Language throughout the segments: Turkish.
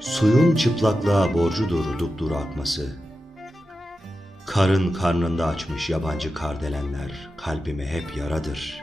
Suyun çıplaklığa borcudur dupduru akması. Karın karnında açmış yabancı kardelenler kalbime hep yaradır.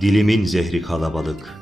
Dilimin zehri kalabalık,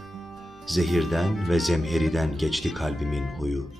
zehirden ve zemheriden geçti kalbimin huyu.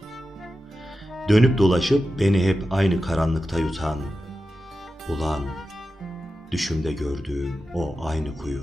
Dönüp dolaşıp beni hep aynı karanlıkta yutan, ulan düşümde gördüğüm o aynı kuyu.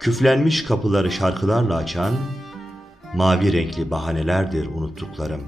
Küflenmiş kapıları şarkılarla açan, mavi renkli bahanelerdir unuttuklarım.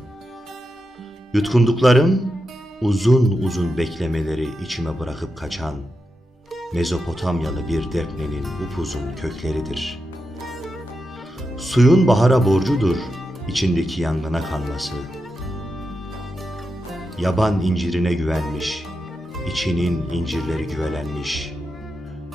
Yutkunduklarım uzun uzun beklemeleri içime bırakıp kaçan Mezopotamyalı bir depnenin upuzun kökleridir. Suyun bahara borcudur içindeki yangına kanması. Yaban incirine güvenmiş, içinin incirleri güvelenmiş,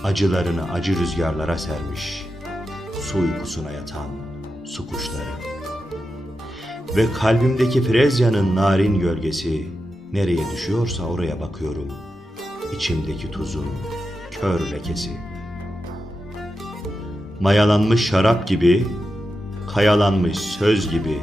acılarını acı rüzgarlara sermiş, su uykusuna yatan su kuşları. Ve kalbimdeki Frezya'nın narin gölgesi nereye düşüyorsa oraya bakıyorum. İçimdeki tuzun kör lekesi. Mayalanmış şarap gibi, kayalanmış söz gibi,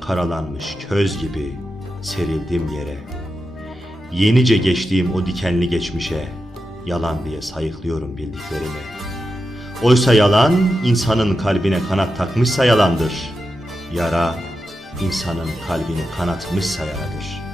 karalanmış köz gibi serildim yere. Yenice geçtiğim o dikenli geçmişe yalan diye sayıklıyorum bildiklerimi. Oysa yalan insanın kalbine kanat takmışsa yalandır. Yara insanın kalbini kanatmışsa yaradır.''